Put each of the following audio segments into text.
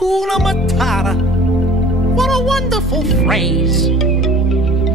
Hakuna Matata. What a wonderful phrase.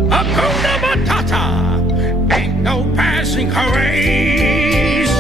Hakuna Matata. Ain't no passing craze.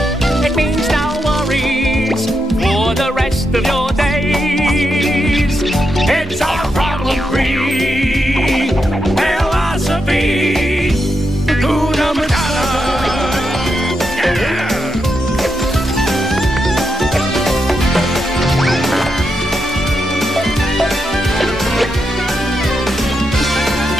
It means no worries for the rest of your days. It's our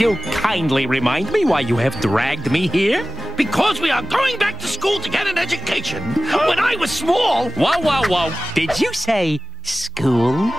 would you kindly remind me why you have dragged me here? Because we are going back to school to get an education. When I was small, Whoa, whoa, whoa. Did you say school?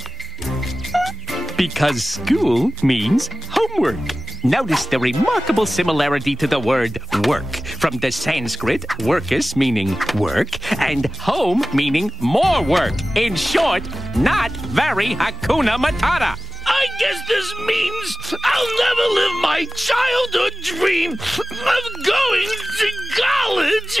Because school means homework. Notice the remarkable similarity to the word work from the Sanskrit workus meaning work and home meaning more work. In short, not very Hakuna Matata. I guess this means I'll never live my childhood dream of going to college.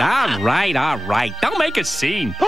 All right, all right. Don't make a scene.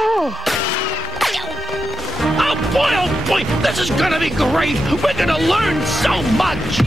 Oh boy, oh boy, this is gonna be great. We're gonna learn so much.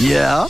Yeah?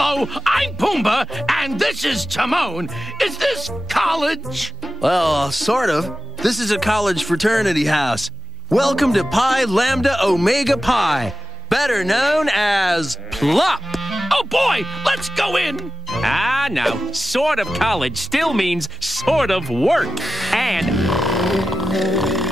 Hello, I'm Pumbaa, and this is Timon. Is this college? Well, sort of. This is a college fraternity house. Welcome to Pi Lambda Omega Pi, better known as Plop. Oh boy, let's go in. Ah, no. Sort of college still means sort of work. And.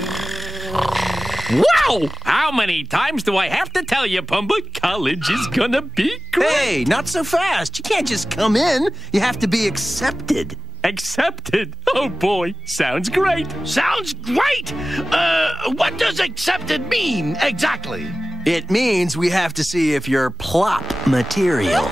Wow! How many times do I have to tell you, Pumbaa? College is gonna be great. Hey, not so fast. You can't just come in. You have to be accepted. Accepted. Oh boy, sounds great. Sounds great. Uh, what does accepted mean exactly? It means we have to see if you're plop material.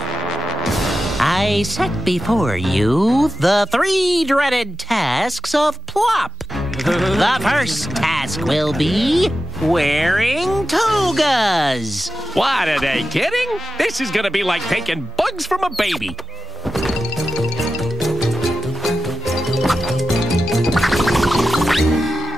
I set before you the three dreaded tasks of Plop. the first task will be wearing togas. What are they kidding? This is gonna be like taking bugs from a baby.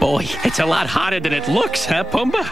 Boy, it's a lot hotter than it looks, huh, Pumbaa?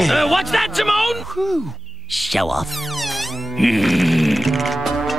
Uh, what's that, Timon? Show off.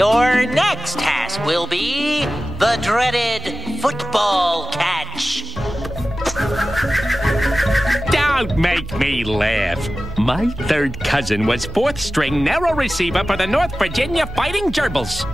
Your next task will be the dreaded football catch. Don't make me laugh. My third cousin was fourth string narrow receiver for the North Virginia Fighting Gerbils.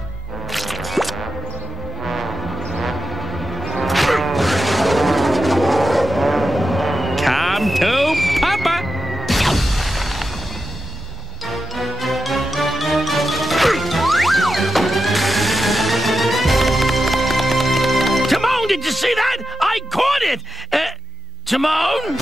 Timon?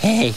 Hey.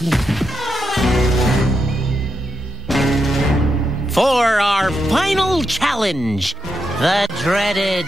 For our final challenge, the dreaded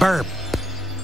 burp.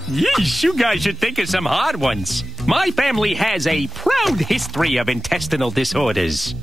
Yeesh, you guys should think of some hard ones. My family has a proud history of intestinal disorders.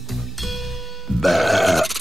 That,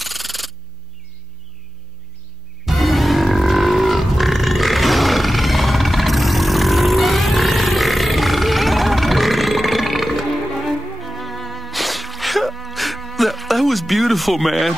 beautiful, man.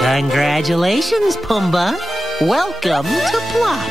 Congratulations, Pumbaa. Welcome to Plop.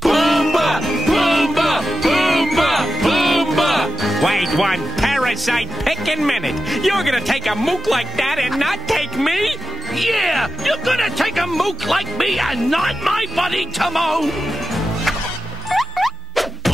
Boomba! Boomba! Boomba! Boomba! one parasite picking minute. You're gonna take a mook like that and not take me? Yeah, you're gonna take a mook like me and not my buddy Timon.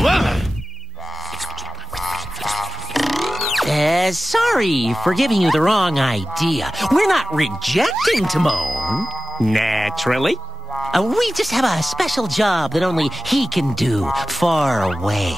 Ugh. Uh, sorry for giving you the wrong idea. We're not rejecting Timon. Naturally. Uh, we just have a special job that only he can do far away.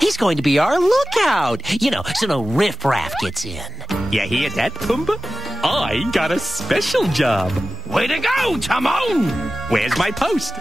He's going to be our lookout, you know, so no riffraff gets in. You hear that, Pumbaa? I got a special job. Way to go, Timon! Where's my post?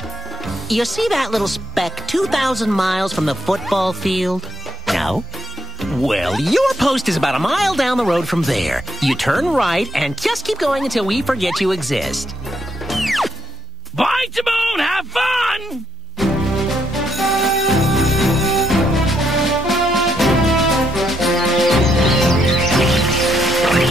You see that little speck 2,000 miles from the football field? No? Well, your post is about a mile down the road from there. You turn right and just keep going until we forget you exist. Bye, Timon! Have fun!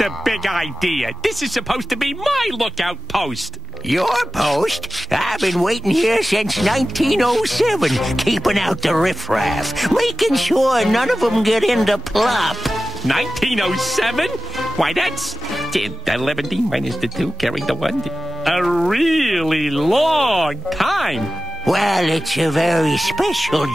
The big idea? This is supposed to be my lookout post. Your post? I've been waiting here since 1907, keeping out the riffraff, making sure none of them get into plop. 1907? Why, that's 10, 11 minus the 2, carry the 1. A really long time. Well, it's a very special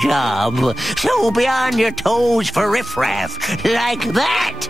job, so be on your toes for riffraff, like that.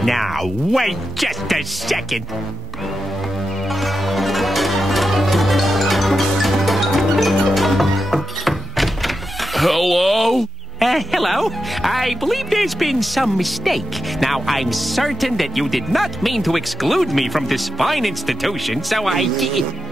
Now, wait just a second. Hello? Uh, hello. I believe there's been some mistake. Now, I'm certain that you did not mean to exclude me from this fine institution, so I.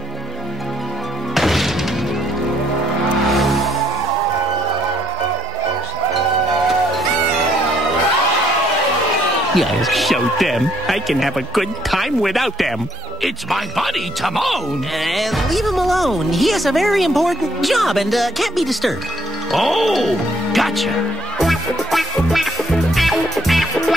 I'll show them. I can have a good time without them. It's my buddy Timon. Uh, leave him alone. He has a very important job and uh, can't be disturbed. Oh, gotcha.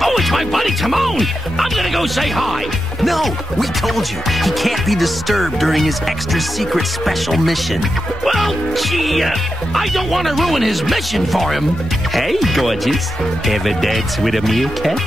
Oh, it's my buddy Timon. I'm gonna go say hi. No, we told you. He can't be disturbed during his extra secret special mission. Well, gee, uh, I don't want to ruin his mission for him. Hey, gorgeous. Ever dance with a meerkat?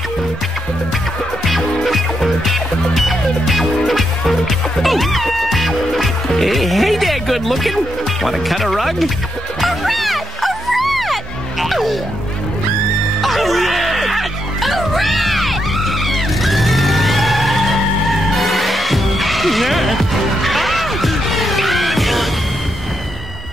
Hey, hey there, good looking. Want to cut a rug? A rat!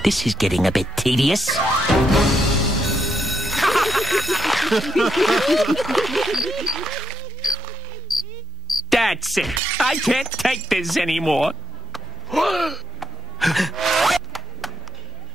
This is getting a bit tedious. That's it. I can't take this anymore.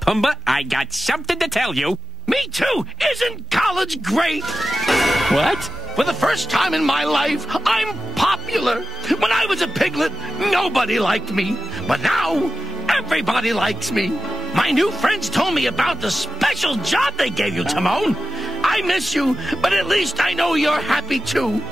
Pumbaa, I got something to tell you. Me too. Isn't college great? What? For the first time in my life, I'm popular. When I was a piglet, nobody liked me. But now, everybody likes me. My new friends told me about the special job they gave you, Timon. I miss you, but at least I know you're happy too.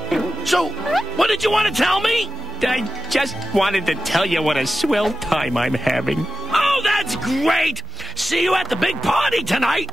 So, what did you want to tell me? I just wanted to tell you what a swell time I'm having. Oh, that's great. See you at the big party tonight.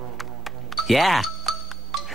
Yeah.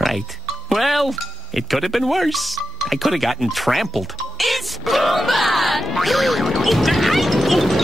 Right. Well, it could have been worse. I could have gotten trampled. It's Pumbaa! Oh, oh,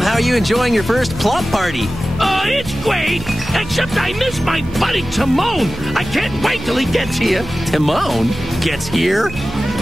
How are you enjoying your first plop party? Oh, it's great. Except I miss my buddy Timon. I can't wait till he gets here. Timon gets here.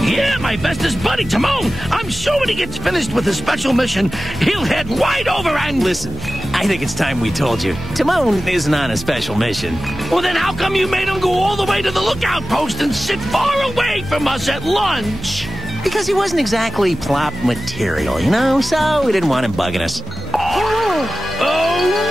Yeah, my bestest buddy, Timon. I'm sure when he gets finished with his special mission, he'll head right over and... Listen, I think it's time we told you. Timon isn't on a special mission. Well, then how come you made him go all the way to the lookout post and sit far away from us at lunch? Because he wasn't exactly plop material, you know? So we didn't want him bugging us. Oh,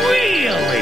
really?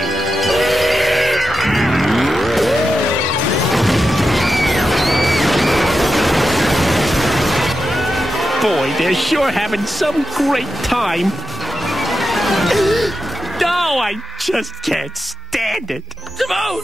Boy, they're sure having some great time. No, I just can't stand it. Timon!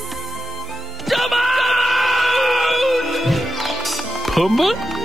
Timon! Pumbaa?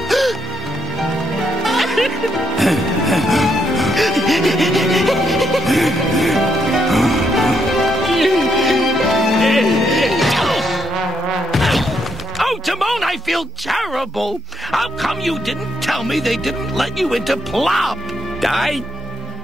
Oh, Timon, I feel terrible. How come you didn't tell me they didn't let you into Plop? I.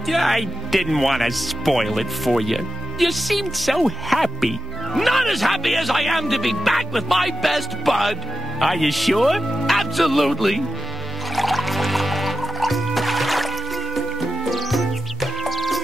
I didn't want to spoil it for you. You seemed so happy. Not as happy as I am to be back with my best bud. Are you sure? Absolutely.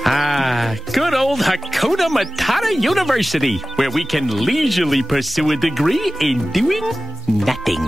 Ah, good old Hakuna Matata University, where we can leisurely pursue a degree in doing nothing.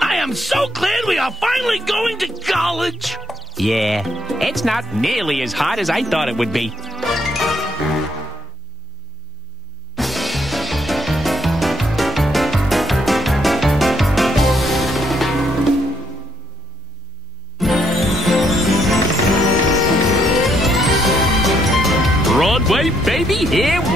I am so glad we are finally going to college. Yeah, it's not nearly as hot as I thought it would be.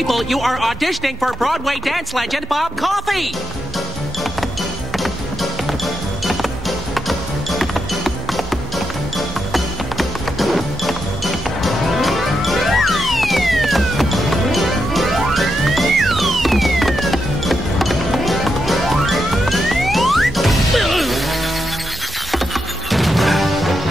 People, you are auditioning for Broadway dance legend Bob Coffey.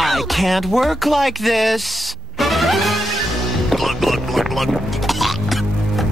I can't work like this.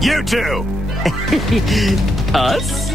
You two. Us?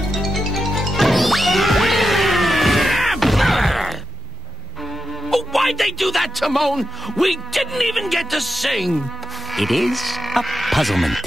Oh, why'd they do that, Timon? We didn't even get to sing. It is a puzzlement.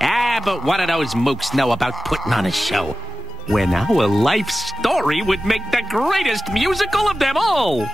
Ah, but what do those mooks know about putting on a show? When our life story would make the greatest musical of them all.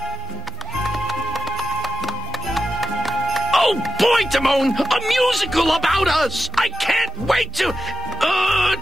Oh, boy, Timon, a musical about us. I can't wait to. Uh,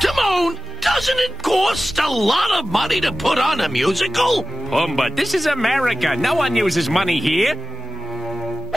Timon, doesn't it cost a lot of money to put on a musical? Um, but this is America. No one uses money here.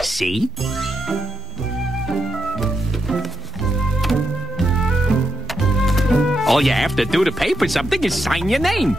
See? All you have to do to pay for something is sign your name.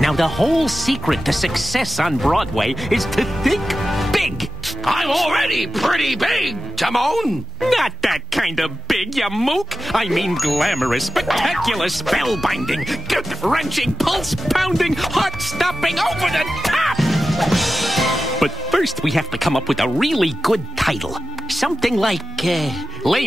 Now, the whole secret to success on Broadway is to think big. I'm already pretty big, Timon. Not that kind of big, you mook. I mean glamorous, spectacular, spellbinding, gut-wrenching, pulse-pounding, heart-stopping, over the top! But first, we have to come up with a really good title. Something like, uh, Les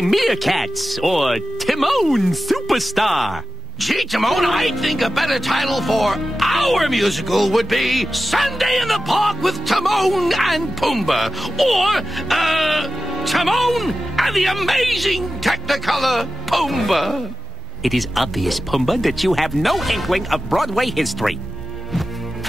Meerkats or Timon Superstar. Gee, Timon, I think a better title for our musical would be Sunday in the Park with Timon and Pumbaa. Or, uh, Timon and the Amazing Technicolor Pumbaa. It is obvious, Pumbaa, that you have no inkling of Broadway history.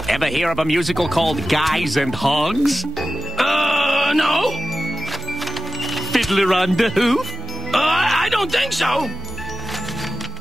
Ever hear of a musical called Guys and Hogs? Uh, no. Fiddler on the Hoof? Uh, I don't think so.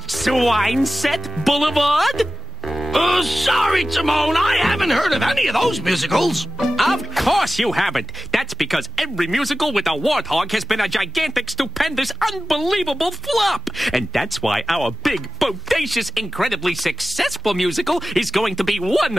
Swine Set Boulevard? Uh, sorry, Timon. I haven't heard of any of those musicals. Of course you haven't. That's because every musical with a warthog has been a gigantic, stupendous, unbelievable flop. And that's why our big, bodacious, incredibly successful musical is going to be 100%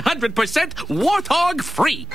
warthog free.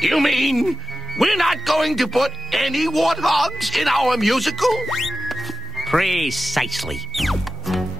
You mean we're not going to put any warthogs in our musical? Precisely.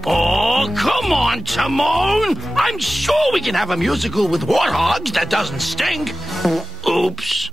Oh, come on, Timon. I'm sure we can have a musical with warthogs that doesn't stink. Oops.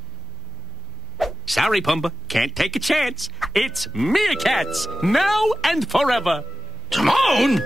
Sorry, Pumbaa. Can't take a chance. It's meerkats, now and forever. Timon,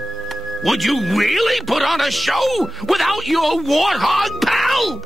would you really put on a show without your warthog pal?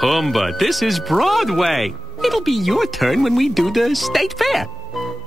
Pumbaa, this is Broadway. It'll be your turn when we do the state fair.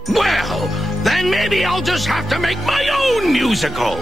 Well, then maybe I'll just have to make my own musical.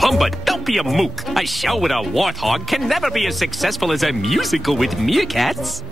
Pumbaa, don't be a mook. A show with a warthog can never be as successful as a musical with meerkats.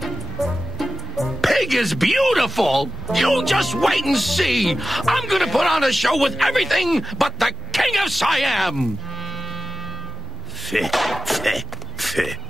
Pig is beautiful. You just wait and see. I'm gonna put on a show with everything but the King of Siam. Feh, feh, feh.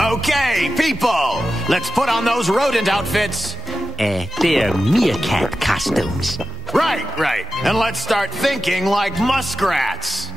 Okay, people, let's put on those rodent outfits. Uh, they're meerkat costumes. Right, right. And let's start thinking like muskrats.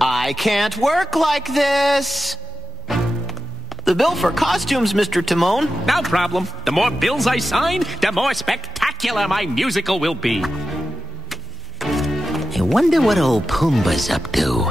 I can't work like this. The bill for costumes, Mr. Timon. No problem. The more bills I sign, the more spectacular my musical will be. I wonder what old Pumbaa's up to.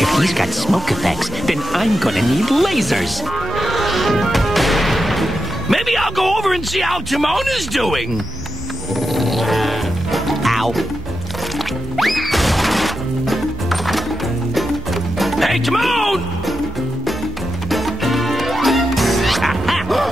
If he's got smoke effects, then I'm gonna need lasers. Maybe I'll go over and see how Timon is doing. Ow. Hey, Timon!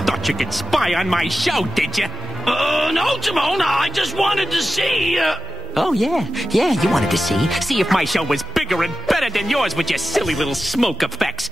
Thought you could spy on my show, did you? Uh, no, Timon. I just wanted to see. Uh... Oh, yeah. Yeah, you wanted to see. See if my show was bigger and better than yours with your silly little smoke effects.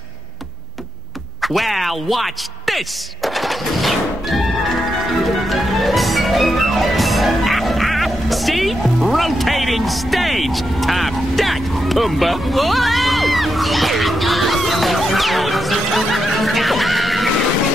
Well, watch this. See? Rotating stage. Top that, Pumbaa.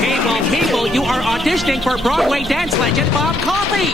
People, people, you are auditioning for Broadway dance legend Bob Coffey.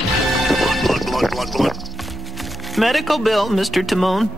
Medical bill, Mr. Timon.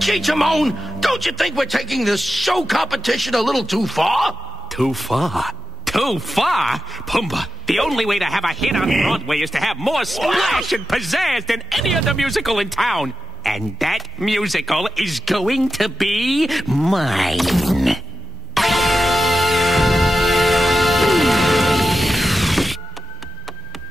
Gee, Timon, don't you think we're taking this show competition a little too far? Too far. Too far? Pumbaa, the only way to have a hit on Broadway is to have more splash and pizzazz than any other musical in town. And that musical is going to be Mine.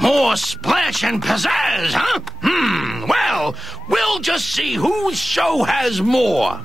More splash and pizzazz, huh? Hmm, well, we'll just see whose show has more.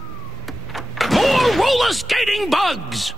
More roller skating bugs!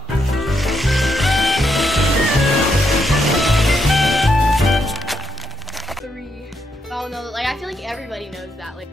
three. Oh no, like I feel like everybody knows that. Like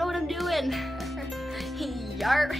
know what I'm doing. Yar.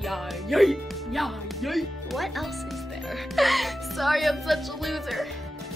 Yeah, yay. Yeah, yay. What else is there? Sorry, I'm such a loser.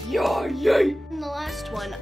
Yeah, yay. In the last one,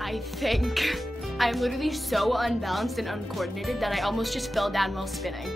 I think I'm literally so unbalanced and uncoordinated that I almost just fell down while spinning.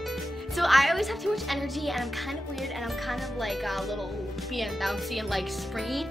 So I always have too much energy and I'm kind of weird and I'm kind of like a little and bouncy and like springy.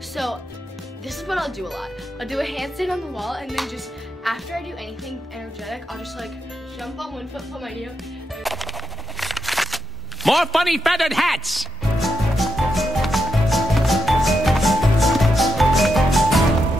So this is what I'll do a lot. I'll do a handstand on the wall and then just after I do anything energetic, I'll just like jump on one foot, put my knee up. more funny feathered hats.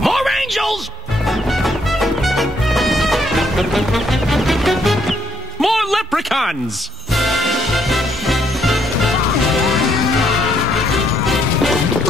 More angels! More leprechauns.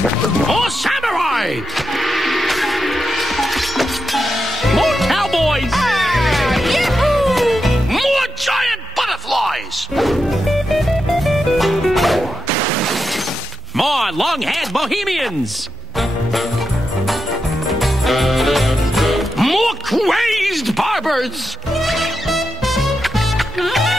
More samurai! More cowboys. More giant butterflies! More long-haired bohemians. More crazed barbers.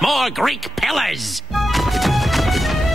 More Greek pillars.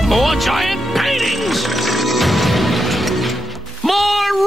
More giant paintings.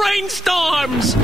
More rainstorms.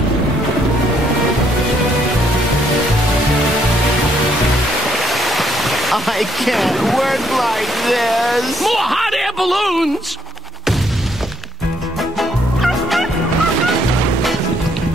I can't work like this. More hot air balloons.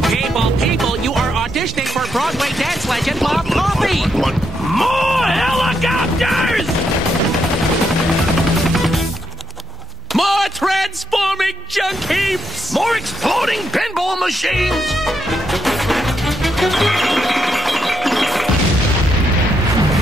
People, people, you are auditioning for Broadway dance legend Bob Coffey. More helicopters. More transforming junk heaps. More exploding pinball machines.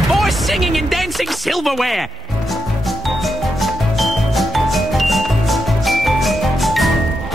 More singing and dancing silverware.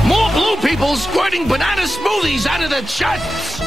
More blue people squirting banana smoothies out of their chests.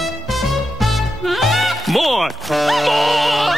More. More.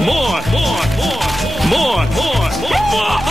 More, more, more, more.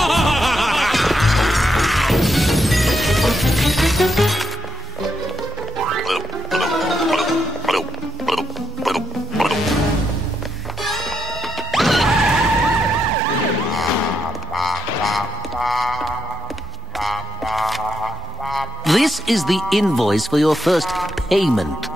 This is the invoice for your first payment.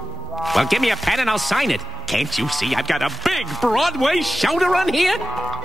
Well, give me a pen and I'll sign it. Can't you see I've got a big Broadway show to run here?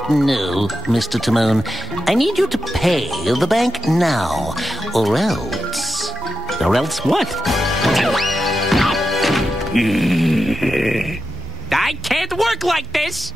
No, Mr. Timon. I need you to pay the bank now, or else. Or else what? I can't work like this.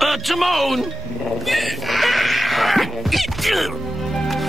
Uh, Timon.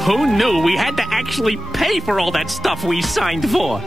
Who knew we had to actually pay for all that stuff we signed for?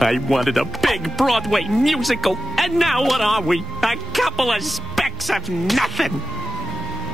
I wanted a big Broadway musical, and now what are we? A couple of specks of nothing.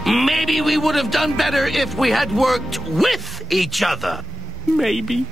Maybe we would have done better if we had worked with each other. Maybe.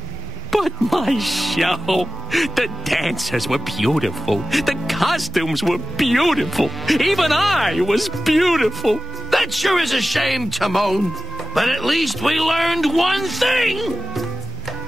But my show. The dancers were beautiful. The costumes were beautiful. Even I was beautiful. That sure is a shame, Timon. But at least we learned one thing.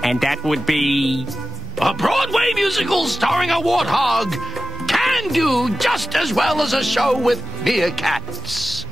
And that would be. A Broadway musical starring a warthog can do just as well as a show with meerkats.